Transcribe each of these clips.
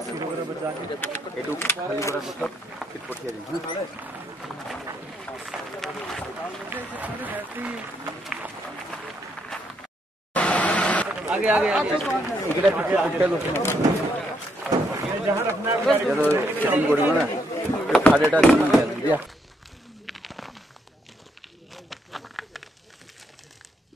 এইটো খালী কৰাৰ পিছত এইটো পঠিয়াই দিম হা? এইকেইটা পঠিয়াই পঠিয়াই লৈছো মই। এতিয়াতো চেটিং কৰিব না কাৰ্ড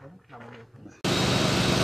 không nằm được